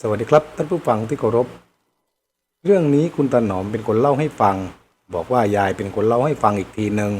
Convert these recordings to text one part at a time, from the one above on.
สวัสดีครับท่านผู้ฟังที่เคารพ เรื่องนี้คุณตาหนอมเป็นคนเล่าให้ฟัง บอกว่ายายเป็นคนเล่าให้ฟังอีกทีหนึ่ง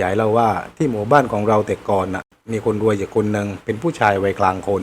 ยายเล่าว่าที่หมู่บ้านของเราแต่ก่อนน่ะ มีคนรวยอยู่คนหนึ่งเป็นผู้ชายวัยกลางคน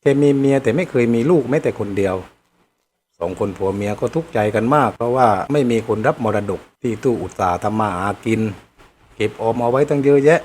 แกมีเมียแต่ไม่เคยมีลูกแม้แต่คนเดียวสองคนผัวเมียก็ทุกข์ใจกันมาก เพราะว่าไม่มีคนรับมรดกที่ตู้อุตสาห์ทำมาหากิน เก็บออมเอาไว้ตั้งเยอะแยะ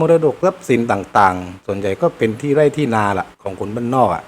มรดกทรัพย์สินต่างๆ ส่วนใหญ่ก็เป็นที่ไร่ที่นาล่ะของคนบ้านนอกอะ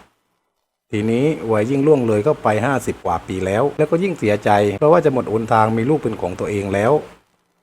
ทีนี้วัยยิ่งล่วงเลยเข้าไปห้าสิบกว่าปีแล้ว แล้วก็ยิ่งเสียใจ เพราะว่าจะหมดหนทางมีลูกเป็นของตัวเองแล้ว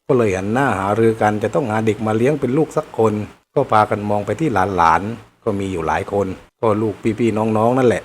ก็เลยหันหน้าหารือกันจะต้องหาเด็กมาเลี้ยงเป็นลูกสักคน ก็พากันมองไปที่หลานๆก็มีอยู่หลายคน ก็ลูกพี่ๆน้องๆนั่นแหละ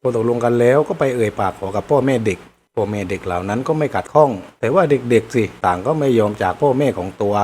พอตกลงกันแล้วก็ไปเอ่ยปากขอกับพ่อแม่เด็กพ่อแม่เด็กเหล่านั้นก็ไม่ขัดข้อง แต่ว่าเด็กๆสิต่างก็ไม่ยอมจากพ่อแม่ของตัว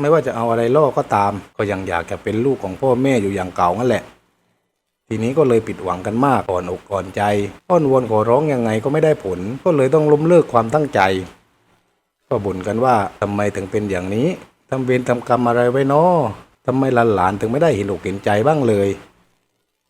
ไม่ว่าจะเอาอะไรล่อก็ตาม ก็ยังอยากจะเป็นลูกของพ่อแม่อยู่อย่างเก่านั่นแหละ ทีนี้ก็เลยผิดหวังกันมากก่อนอกก่อนใจอ้อนวอนขอร้องยังไงก็ไม่ได้ผล ก็เลยต้องล้มเลิกความตั้งใจ ก็บ่นกันว่าทำไมถึงเป็นอย่างนี้ทำเวรทำกรรมอะไรไว้นาะทำไมหลานๆถึงไม่ได้เห็นอกเห็นใจบ้างเลย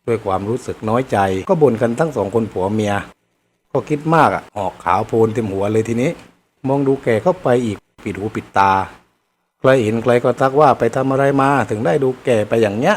ด้วยความรู้สึกน้อยใจ ก็บ่นกันทั้งสองคนผัวเมีย ก็คิดมากอะออกขาวโพลนเต็มหัวเลยทีนี้ มองดูแก่เข้าไปอีกปิดหูปิดตาใครเห็นใครก็ทักว่าไปทำอะไรมาถึงได้ดูแก่ไปอย่างเนี้ย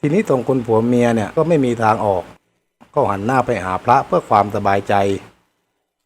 ทีนี้ตรงคนผัวเมียเนี่ยก็ไม่มีทางออก ก็หันหน้าไปหาพระเพื่อความสบายใจ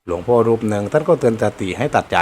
หลวงพ่อรูปหนึ่งท่านก็เตือนสติให้ตัดใจ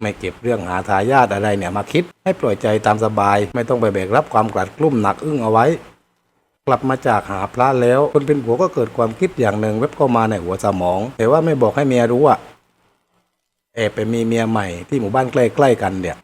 ไม่เก็บเรื่องหาทายาทอะไรเนี่ยมาคิด ให้ปล่อยใจตามสบาย ไม่ต้องไปแบกรับความกลัดกลุ้มหนักอึ้งเอาไว้ กลับมาจากหาพระแล้ว คนเป็นผัวก็เกิดความคิดอย่างหนึ่งเว็บเข้ามาในหัวสมอง แต่ว่าไม่บอกให้เมียรู้อะแอบไปมีเมียใหม่ที่หมู่บ้านใกล้ๆกันเนี่ย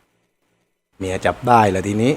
เมียจับได้แล้วทีนี้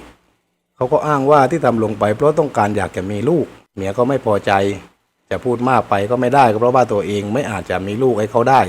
เขาก็อ้างว่าที่ทำลงไป เพราะต้องการอยากจะมีลูก เมียก็ไม่พอใจ จะพูดมากไปก็ไม่ได้ก็เพราะว่าตัวเองไม่อาจจะมีลูกให้เขาได้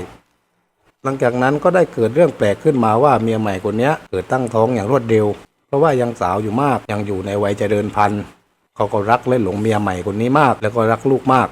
หลังจากนั้นก็ได้เกิดเรื่องแปลกขึ้นมาว่าเมียใหม่คนนี้เกิดตั้งท้องอย่างรวดเร็ว เพราะว่ายังสาวอยู่มากยังอยู่ในวัยเจริญพันธุ์เขาก็รักและหลงเมียใหม่คนนี้มาก แล้วก็รักลูกมาก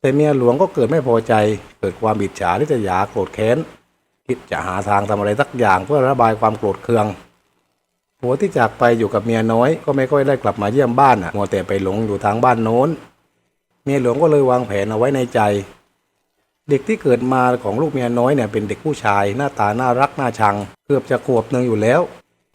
แต่เมียหลวงก็เกิดไม่พอใจ เกิดความบิดฉาที่จะหยาโกรธแค้นคิดจะหาทางทำอะไรสักอย่างเพื่อระบายความโกรธเคือง ผัวที่จากไปอยู่กับเมียน้อย ก็ไม่ค่อยได้กลับมาเยี่ยมบ้านอะมัวแต่ไปหลงอยู่ทางบ้านโน้น เมียหลวงก็เลยวางแผนเอาไว้ในใจ เด็กที่เกิดมาของลูกเมียน้อยเนี่ยเป็นเด็กผู้ชายหน้าตาน่ารักน่าชัง เกือบจะขวบหนึ่งอยู่แล้ว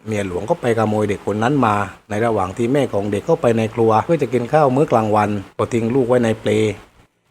เมียหลวงก็ไปขโมยเด็กคนนั้นมา ในระหว่างที่แม่ของเด็กเข้าไปในครัว เพื่อจะกินข้าวมื้อกลางวันก็ทิ้งลูกไว้ในเปล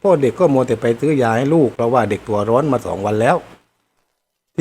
พ่อเด็กก็มัวแต่ไปซื้อยาให้ลูกเพราะว่าเด็กตัวร้อนมาสองวันแล้ว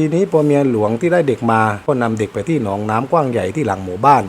ทีนี้พอเมียหลวงที่ได้เด็กมาก็นำเด็กไปที่หนองน้ำกว้างใหญ่ที่หลังหมู่บ้าน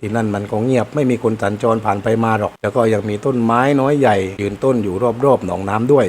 ที่นั่นมันก็เงียบไม่มีคนสัญจรผ่านไปมาหรอก แล้วก็ยังมีต้นไม้น้อยใหญ่ยืนต้นอยู่รอบๆหนองน้ำด้วย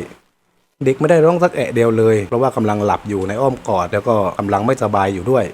เด็กไม่ได้ร้องสักแอะเดียวเลย เพราะว่ากำลังหลับอยู่ในอ้อมกอดแล้วก็กำลังไม่สบายอยู่ด้วย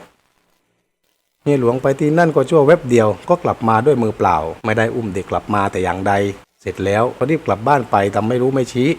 เมียหลวงไปที่นั่นก็ชั่วแวบเดียวก็กลับมาด้วยมือเปล่า ไม่ได้อุ้มเด็กกลับมาแต่อย่างใด เสร็จแล้วก็รีบกลับบ้านไปทำไม่รู้ไม่ชี้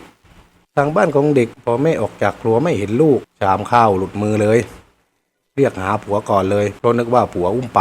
ทางบ้านของเด็กพอแม่ออกจากครัวไม่เห็นลูก ชามข้าวหลุดมือเลย เรียกหาผัวก่อนเลยเพราะนึกว่าผัวอุ้มไป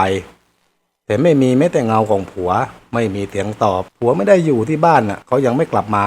แต่ไม่มีแม้แต่เงาของผัว ไม่มีเสียงตอบ ผัวไม่ได้อยู่ที่บ้านน่ะ เขายังไม่กลับมา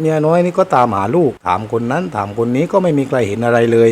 เมียน้อยนี่ก็ตามหาลูก ถามคนนั้นถามคนนี้ก็ไม่มีใครเห็นอะไรเลย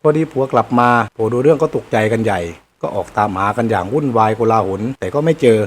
พอดีผัวกลับมาพอดูเรื่องก็ตกใจกันใหญ่ ก็ออกตามหากันอย่างวุ่นวายโกลาหลแต่ก็ไม่เจอ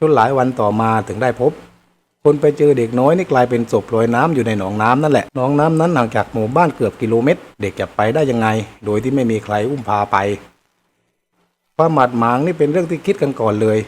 จนหลายวันต่อมาถึงได้พบ คนไปเจอเด็กน้อยนี่กลายเป็นศพลอยน้ำอยู่ในหนองน้ำนั่นแหละหนองน้ำนั้นห่างจากหมู่บ้านเกือบกิโลเมตร เด็กจะไปได้ยังไง โดยที่ไม่มีใครอุ้มพาไป ความหมัดหมางนี่เป็นเรื่องที่คิดกันก่อนเลย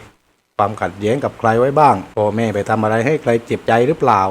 ความขัดแย้งกับใครไว้บ้างพ่อแม่ไปทำอะไรให้ใครเจ็บใจหรือเปล่า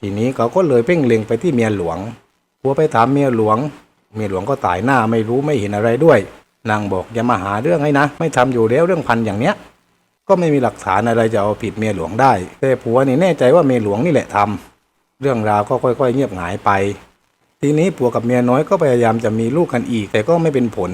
ทีนี้เขาก็เลยเพ่งเล็งไปที่เมียหลวงผัวไปถามเมียหลวง เมียหลวงก็ตายหน้าไม่รู้ไม่เห็นอะไรด้วยนางบอกอย่ามาหาเรื่องให้นะ ไม่ทำอยู่แล้วเรื่องพันอย่างเนี้ย ก็ไม่มีหลักฐานอะไรจะเอาผิดเมียหลวงได้ แต่ผัวนี่แน่ใจว่าเมียหลวงนี่แหละทำเรื่องราวก็ค่อยๆ เงียบหายไป ทีนี้ผัวกับเมียน้อยก็พยายามจะมีลูกกันอีก แต่ก็ไม่เป็นผล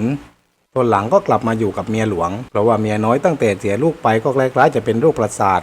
ตอนหลังก็กลับมาอยู่กับเมียหลวง เพราะว่าเมียน้อยตั้งแต่เสียลูกไปก็คล้ายๆจะเป็นโรคประสาท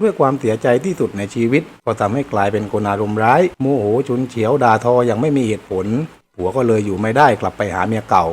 ด้วยความเสียใจที่สุดในชีวิต ก็ทำให้กลายเป็นคนอารมณ์ร้ายโมโหฉุนเฉียวด่าทออย่างไม่มีเหตุผล ผัวก็เลยอยู่ไม่ได้กลับไปหาเมียเก่า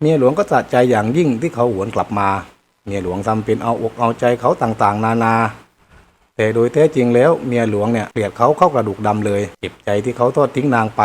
เมียหลวงก็สะใจอย่างยิ่งที่เขาหวนกลับมา เมียหลวงทำเป็นเอาอกเอาใจเขาต่างๆ นานา แต่โดยแท้จริงแล้วเมียหลวงเนี่ยเกลียดเขาเข้ากระดูกดำเลยเจ็บใจที่เขาทอดทิ้งนางไป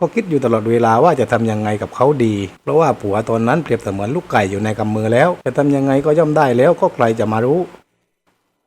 ก็คิดอยู่ตลอดเวลาว่าจะทำยังไงกับเขาดี เพราะว่าผัวตอนนั้นเปรียบเสมือนลูกไก่อยู่ในกำมือแล้ว จะทำยังไงก็ย่อมได้แล้วก็ใครจะมารู้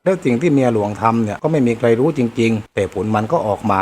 แล้วสิ่งที่เมียหลวงทำเนี่ยก็ไม่มีใครรู้จริง ๆ แต่ผลมันก็ออกมา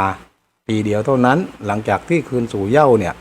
ปีเดียวเท่านั้นหลังจากที่คืนสู่เย้าเนี่ย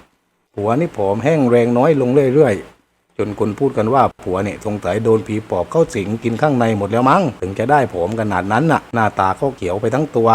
ผัวนี่ผอมแห้งแรงน้อยลงเรื่อยๆ จนคนพูดกันว่าผัวเนี่ยสงสัยโดนผีปอบเข้าสิงกินข้างในหมดแล้วมั้งถึงจะได้ผมขนาดนั้นน่ะ หน้าตาก็เขียวไปทั้งตัว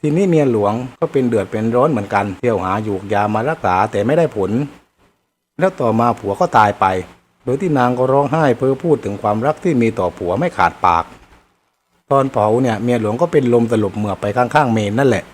ทีนี้เมียหลวงก็เป็นเดือดเป็นร้อนเหมือนกันเที่ยวหาหยูกยามารักษาแต่ไม่ได้ผล แล้วต่อมาผัวก็ตายไป โดยที่นางก็ร้องไห้เพ้อพูดถึงความรักที่มีต่อผัวไม่ขาดปาก ตอนเผาเนี่ยเมียหลวงก็เป็นลมสลบเหมือไปข้างๆเมนนั่นแหละ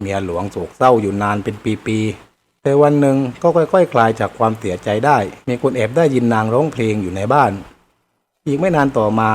เมียหลวงโศกเศร้าอยู่นานเป็นปีๆ แต่วันหนึ่งก็ค่อยๆคคลายจากความเสียใจได้ มีคนแอบได้ยินนางร้องเพลงอยู่ในบ้าน อีกไม่นานต่อมา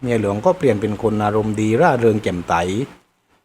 เมียหลวงก็เปลี่ยนเป็นคนอารมณ์ดีร่าเริงแจ่มใส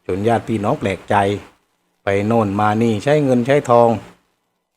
จนญาติพี่น้องแปลกใจ ไปโน่นมานี่ใช้เงินใช้ทอง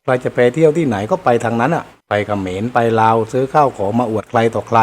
ใครจะไปเที่ยวที่ไหนก็ไปทางนั้นอะ ไปเขมรไปลาวซื้อข้าวของมาอวดใครต่อใคร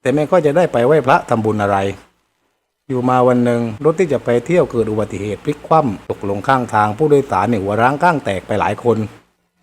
แต่ไม่ค่อยจะได้ไปไหว้พระทำบุญอะไร อยู่มาวันหนึ่งรถที่จะไปเที่ยวเกิดอุบัติเหตุพลิกคว่ำตกลงข้างทางผู้โดยสารเนี่ยหัวร้างข้างแตกไปหลายคน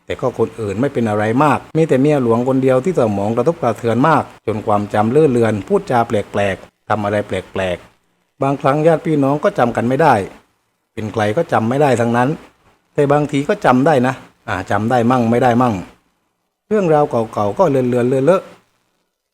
แต่ก็คนอื่นไม่เป็นอะไรมาก มีแต่เมียหลวงคนเดียวที่สมองกระทบกระเทือนมาก จนความจำเลื่อนเลือน พูดจาแปลกๆทำอะไรแปลกๆ บางครั้งญาติพี่น้องก็จำกันไม่ได้ เป็นใครก็จำไม่ได้ทั้งนั้น แต่บางทีก็จำได้นะอ่าจำได้มั่งไม่ได้มั่ง เรื่องราวเก่าๆก็เลือนเลือนเลอะ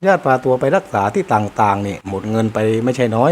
ญาติพาตัวไปรักษาที่ต่างๆนี่หมดเงินไปไม่ใช่น้อย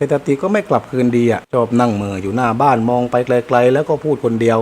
แต่ตตีก็ไม่กลับคืนดีอะชอบนั่งเมืออยู่หน้าบ้านมองไปไกลๆแล้วก็พูดคนเดียว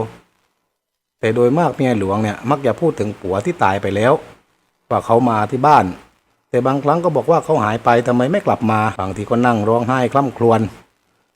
แต่โดยมากเมียหลวงเนี่ยมักจะพูดถึงผัวที่ตายไปแล้ว ว่าเขามาที่บ้าน แต่บางครั้งก็บอกว่าเขาหายไปทำไมไม่กลับมาบางทีก็นั่งร้องไห้คล่ำครวญ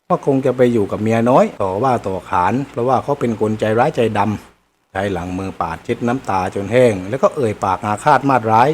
ว่าคงจะไปอยู่กับเมียน้อย ต่อว่าต่อขาน เพราะว่าเขาเป็นคนใจร้ายใจดำใช้หลังมือปาดเช็ดน้ำตาจนแห้ง แล้วก็เอ่ยปากอาฆาตมาดร้าย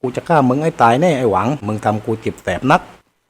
กูจะฆ่ามึงให้ตายแน่ไอ้หวัง มึงทำกูเจ็บแสบนัก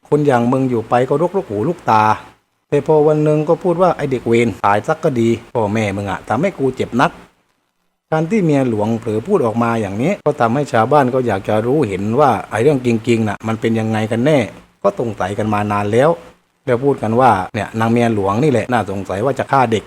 คนอย่างมึงอยู่ไปก็รกลูกหูลูกตาแต่พอวันหนึ่งก็พูดว่าไอเด็กเวรตายสักก็ดีพ่อแม่มึงอะทำให้กูเจ็บนัก การที่เมียหลวงเผลอพูดออกมาอย่างนี้ ก็ทำให้ชาวบ้านก็อยากจะรู้เห็นว่าไอเรื่องจริงๆน่ะมันเป็นยังไงกันแน่ ก็สงสัยกันมานานแล้วแล้วพูดกันว่าเนี่ยนางเมียหลวงนี่แหละน่าสงสัยว่าจะฆ่าเด็ก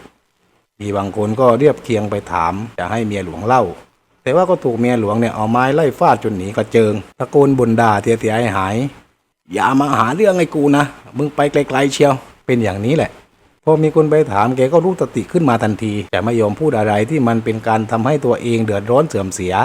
มีบางคนก็เรียบเคียงไปถามจะให้เมียหลวงเล่า แต่ว่าก็ถูกเมียหลวงเนี่ยเอาไม้ไล่ฟาดจนหนีกระเจิงตะโกนบ่นด่าเตียๆหาย อย่ามาหาเรื่องไอ้กูนะ มึงไปไกลๆเชียว เป็นอย่างนี้แหละ พอมีคนไปถามแกก็รู้สติขึ้นมาทันที แต่ไม่ยอมพูดอะไรที่มันเป็นการทำให้ตัวเองเดือดร้อนเสื่อมเสีย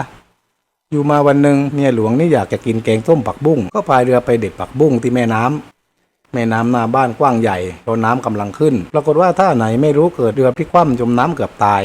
อยู่มาวันหนึ่งเมียหลวงนี่อยากจะกินแกงส้มผักบุ้ง ก็พายเรือไปเด็ดผักบุ้งที่แม่น้ำแม่น้ำหน้าบ้านกว้างใหญ่เพราะน้ำกำลังขึ้น ปรากฏว่าท่าไหนไม่รู้เกิดเรือพลิกคว่ำจมน้ำเกือบตาย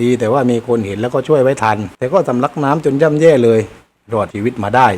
ดีแต่ว่ามีคนเห็นแล้วก็ช่วยไว้ทัน แต่ก็สำลักน้ำจนย่ำแย่เลย รอดชีวิตมาได้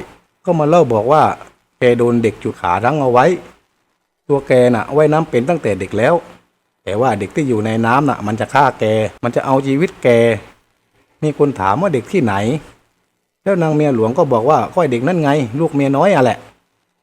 ก็มาเล่าบอกว่า โดนเด็กจุดขารั้งเอาไว้ ตัวแกน่ะว่ายน้ำเป็นตั้งแต่เด็กแล้ว แต่ว่าเด็กที่อยู่ในน้ำน่ะ มันจะฆ่าแก มันจะเอาชีวิตแก มีคนถามว่าเด็กที่ไหน แล้วนางเมียหลวงก็บอกว่าก็ไอ้เด็กนั่นไง ลูกเมียน้อยอะแหละ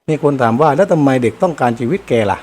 มีคนถามว่าแล้วทำไมเด็กต้องการชีวิตแกล่ะ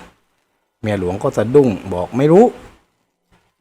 เมียหลวงก็สะดุ้งบอกไม่รู้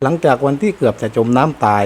หลังจากวันที่เกือบจะจมน้ำตาย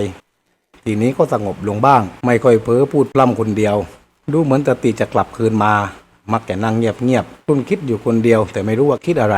ทีนี้ก็สงบลงบ้าง ไม่ค่อยเพ้อพูดปล้ำคนเดียว ดูเหมือนสติจะกลับคืนมา มักแต่นั่งเงียบๆคุณคิดอยู่คนเดียว แต่ไม่รู้ว่าคิดอะไร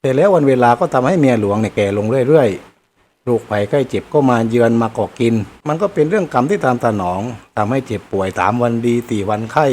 แต่แล้ววันเวลาก็ทำให้เมียหลวงเนี่ยแก่ลงเรื่อยๆโรคภัยไข้เจ็บก็มาเยือนมาก่อกิน มันก็เป็นเรื่องกรรมที่ตามสนองทำให้เจ็บป่วยสามวันดีสี่วันไข้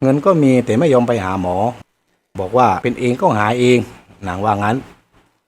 เงินก็มีแต่ไม่ยอมไปหาหมอ บอกว่าเป็นเองก็หายเองนางว่างั้น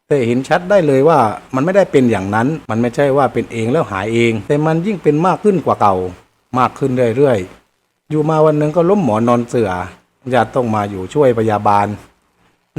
แต่เห็นชัดได้เลยว่ามันไม่ได้เป็นอย่างนั้น มันไม่ใช่ว่าเป็นเองแล้วหายเอง แต่มันยิ่งเป็นมากขึ้นกว่าเก่า มากขึ้นเรื่อยๆ อยู่มาวันหนึ่งก็ล้มหมอนนอนเสือญาติต้องมาอยู่ช่วยพยาบาล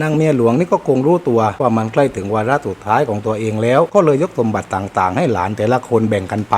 นางเมียหลวงนี่ก็คงรู้ตัวว่ามันใกล้ถึงวาระสุดท้ายของตัวเองแล้วก็เลยยกสมบัติต่างๆ ให้หลานแต่ละคนแบ่งกันไป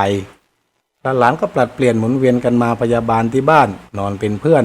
หลานก็ปลัดเปลี่ยนหมุนเวียนกันมาพยาบาลที่บ้านนอนเป็นเพื่อน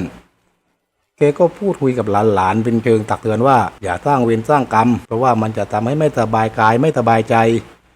แกก็พูดคุยกับหลานๆเป็นเชิงตักเตือนว่าอย่าสร้างเวรสร้างกรรม เพราะว่ามันจะทำให้ไม่สบายกายไม่สบายใจ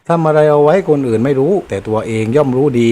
ทำอะไรเอาไว้คนอื่นไม่รู้ แต่ตัวเองย่อมรู้ดี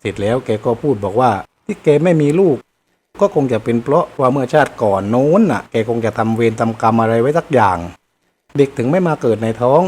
เสร็จแล้วแกก็พูดบอกว่า ที่แกไม่มีลูก ก็คงจะเป็นเพราะว่าเมื่อชาติก่อนโน้นน่ะแกคงจะทำเวรทำกรรมอะไรไว้สักอย่าง เด็กถึงไม่มาเกิดในท้อง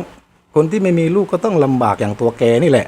คนที่ไม่มีลูกก็ต้องลำบากอย่างตัวแกนี่แหละ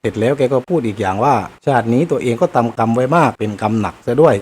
เสร็จแล้วแกก็พูดอีกอย่างว่า ชาตินี้ตัวเองก็ทำกรรมไว้มากเป็นกรรมหนักซะด้วย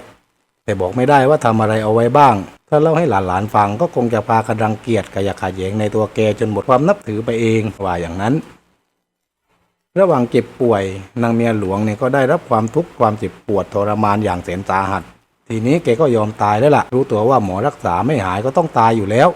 แต่บอกไม่ได้ว่าทำอะไรเอาไว้บ้าง ถ้าเล่าให้หลานๆฟังก็คงจะพากันรังเกียจกระยาขาแยงในตัวแกจนหมดความนับถือไปเองว่าอย่างนั้น ระหว่างเจ็บป่วยนางเมียหลวงเนี่ยก็ได้รับความทุกข์ความเจ็บปวดทรมานอย่างแสนสาหัส ทีนี้แกก็ยอมตายแล้วล่ะ รู้ตัวว่าหมอรักษาไม่หายก็ต้องตายอยู่แล้ว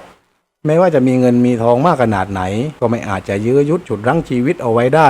ไม่ว่าจะมีเงินมีทองมากขนาดไหน ก็ไม่อาจจะยื้อยุดฉุดรั้งชีวิตเอาไว้ได้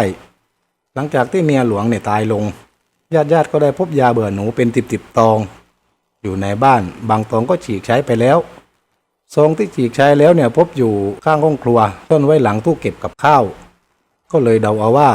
หลังจากที่เมียหลวงเนี่ยตายลงญาติญาติๆก็ได้พบยาเบื่อหนูเป็นติบติบตอง อยู่ในบ้านบางตองก็ฉีกใช้ไปแล้วซองที่ฉีกใช้แล้วเนี่ยพบอยู่ข้างห้องครัวต้นไว้หลังตู้เก็บกับข้าว ก็เลยเดาเอาว่า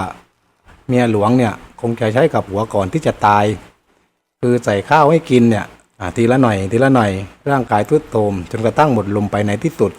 เมียหลวงเนี่ยคงจะใช้กับหัวก่อนที่จะตาย คือใส่ข้าวให้กินเนี่ยทีละหน่อยทีละหน่อย ร่างกายทุดโทมจนกระทั่งหมดลมไปในที่สุด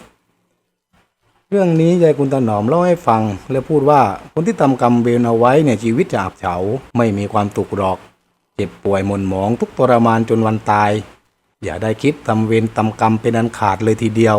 เรื่องนี้ยายคุณตาหนอมเล่าให้ฟัง และพูดว่าคนที่ทำกรรมเวรเอาไว้เนี่ยชีวิตจะอับเฉาไม่มีความตุกหรอก เจ็บป่วยหม่นหมองทุกทรมานจนวันตาย อย่าได้คิดทำเวรทำกรรมเป็นอันขาดเลยทีเดียว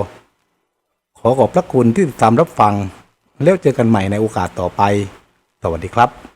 ขอขอบพระคุณที่ตามรับฟัง แล้วเจอกันใหม่ในโอกาสต่อไป สวัสดีครับ